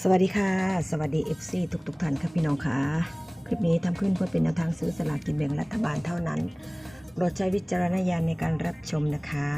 สวัสดีค่ะ สวัสดี FC ทุกทุกๆท่านครับพี่น้องค่ะ คลิปนี้ทำขึ้นเพื่อเป็นแนวทางซื้อสลากกินแบ่งรัฐบาลเท่านั้นโปรดใช้วิจารณญาณในการรับชมนะคะ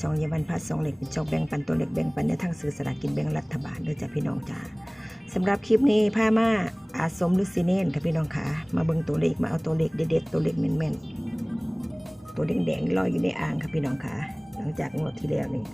ช่องยาบันพัดสองเหล็กเป็นช่องแบ่งปันตัวเหล็กแบ่งปันแนทางซื้อสลากกินแบ่งรัฐบาลด้วยจ้ะพี่น้องจ้าสำหรับคลิปนี้ผ้ามาอาสมหรือซีเนนค่ะพี่น้องค่ะ มาเบิ่งตัวเลขมาเอาตัวเลขเด็ดๆตัวเลขแม่นๆตัวแดงๆลอยอยู่ในอ่างค่ะพี่น้องค่ะ หลังจากงวดที่แล้วนี่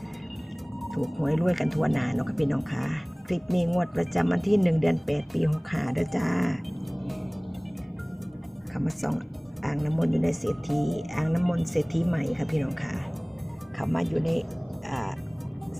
ถูกหวยรวยกันทั่วหน้าเนาะค่ะพี่น้องค่ะ คลิปนี้งวดประจำวันที่1เดือน8ปี65เด้อจ้าคำมาส่องอ่างน้ำมนต์อยู่ในเศรษฐีอ่างน้ำมนต์เศรษฐีใหม่ค่ะพี่น้องค่ะคำมาอยู่ใน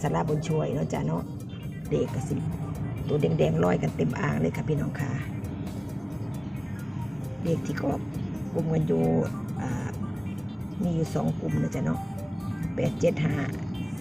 สาราบนช่วยเนาะจ้าเนาะเด็กกสิตัวแดงๆลอยกันเต็มอ่างเลยค่ะพี่น้องค่ะเด็กที่กอบกลุ่มกันอยู่มีอยู่สองกลุ่มนะจ้ะเนาะแปดเจ็ดห้า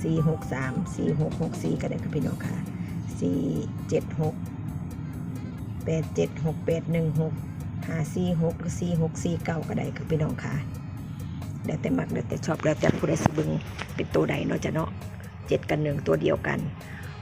สี่หกสามสี่หกหกสี่ก็ได้ค่ะพี่น้องค่ะสี่เจ็ดหกแปดเจ็ดหกแปดหนึ่งหกหาสี่หกหรือสี่หกสี่เก้าก็ได้ค่ะพี่น้องค่ะแล้วแต่มักแล้วแต่ชอบแล้วแต่ผู้ใดสิบึงเป็นตัวใดเนาะจะเนาะเจ็ดกับหนึ่งตัวเดียวกัน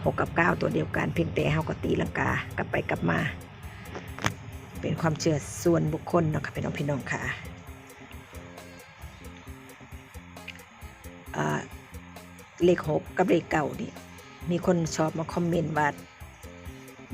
หกกับเก้าตัวเดียวกัน เพียงแต่เฮาก็ตีลังกากลับไปกลับมา เป็นความเชื่อส่วนบุคคลเนาะค่ะพี่น้องพี่น้องค่ะ เลขหกกับเลขเก่านี่มีคนชอบมาคอมเมนต์ว่า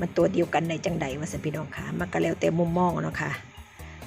มันตัวเดียวกันในจังใดว่าสันพี่น้องค่ะมันก็แล้วแต่มุมมองเนาะค่ะ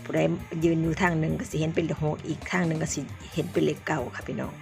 ผู้ใดยืนอยู่ทางหนึ่งก็สิเห็นเป็นเลขหกอีกทางหนึ่งก็สิเห็นเป็นเลขเก่าค่ะพี่น้อง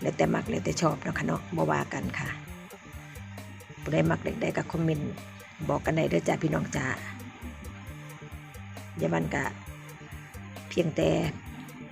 แล้วแต่มักแล้วแต่ชอบเนาะค่ะเนาะบ่ว่ากันค่ะผู้ใดมักเลขใดก็คอมเมนต์บอกกันได้เด้อจ้าพี่น้องจ้าอย่ามันกะเพียงแต่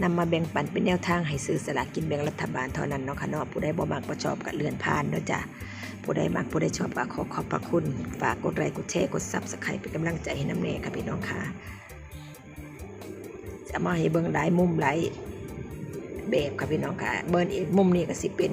นำมาแบ่งปันเป็นแนวทางให้ซื้อสลากกินแบ่งรัฐบาลเท่านั้นเนาะค่ะเนาะผู้ใดบ่มักบ่ชอบก็เลื่อนผ่านเนาะจ้ะผู้ใดมักผู้ใดชอบก็ขอขอบพระคุณ ฝากกดไลค์กดแชร์กดซับสไครป์เป็นกำลังใจให้น้ำแน่ค่ะพี่น้องค่ะจะมาให้เบิ่งหลายมุมหลายแบบค่ะพี่น้องค่ะเบิ่งอีกมุมนี้ก็สิเป็น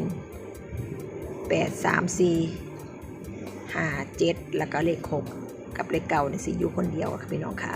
8 3 4 5 7แล้วก็เลข6กับเลขเก่านี่สิอยู่คนเดียวค่ะพี่น้องค่ะ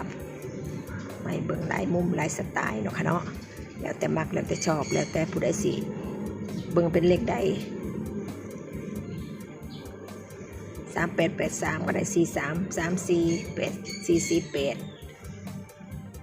ไม่เบิ่งหลายมุมหลายสไตล์เนาะค่ะเนาะ แล้วแต่มักแล้วแต่ชอบแล้วแต่ผู้ใดสิเบิ่งเป็นเลขใดสามแปดแปดสามก็ได้สี่สามสามสี่แปดสี่สี่แปด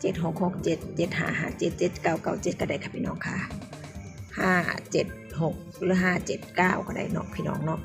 เจ็ดหกหกเจ็ดเจ็ดห้าห้าเจ็ดเจ็ดเก้าเก้าเจ็ดก็ได้ค่ะพี่น้องค่ะห้าเจ็ดหกหรือห้าเจ็ดเก้าก็ได้เนาะพี่น้องเนาะ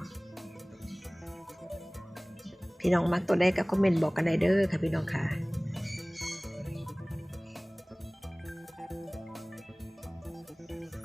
พี่น้องมักตัวใดก็คอมเมนต์บอกกันได้เด้อค่ะพี่น้องค่ะ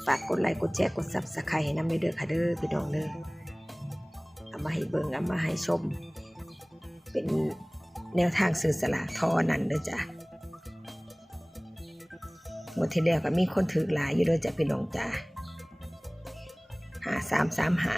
ฝากกดไลค์กดแชร์กดซับสไครต์ให้น้ำเด้อค่ะเด้อพี่น้องเด้อเอามาให้เบิ่งเอามาให้ชม เป็นแนวทางสื่อสลากทอนั้นเด้อจ้ะหมดที่แล้วก็มีคนถือหลายอยู่เด้อจ้ะพี่น้องจ้ะหาสามสามหา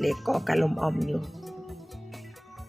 เลขกอกระลมอมอยู่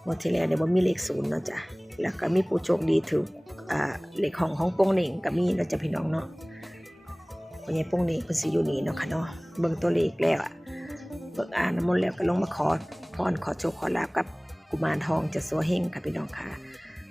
หมดที่แล้วเนี่ยบ่มีเลขศูนย์เนาะจ้ะแล้วก็มีผู้โชคดีถืออ่าเลขของของโป้งเหน่งก็มีเนาะจ้ะพี่น้องเนาะ พ่อใหญ่โป้งนี่เพิ่นสิอยู่นี่เนาะค่ะเนาะเบิ่งตัวเลขแล้วอะเบิ่งอ่านน้ำมนต์แล้วก็ลงมาขอพรขอโชคขอลาบกับกุมารทองจะสัวเฮงค่ะพี่น้องค่ะ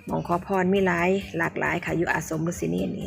มองขอพรมีหลายหลากหลายค่ะอยู่อาสมฤาษีนี่นี่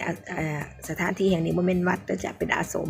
สถานที่แห่งนี้บ่แม่นวัดแต่จะเป็นอาสม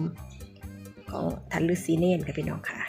ของท่านฤาษีเนนค่ะพี่น้องค่ะ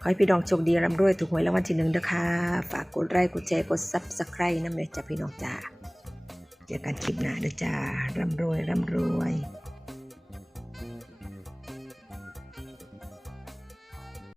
ขอให้พี่น้องโชคดีร่ำรวยถูกหวยรางวัลที่หนึ่งเด้อค่ะฝากกดไลค์กดแชร์กด Subscribe นำเลยจ้ะพี่น้องจ้าเจอกันคลิปหน้าเด้อจ้าร่ำรวยร่ำรวย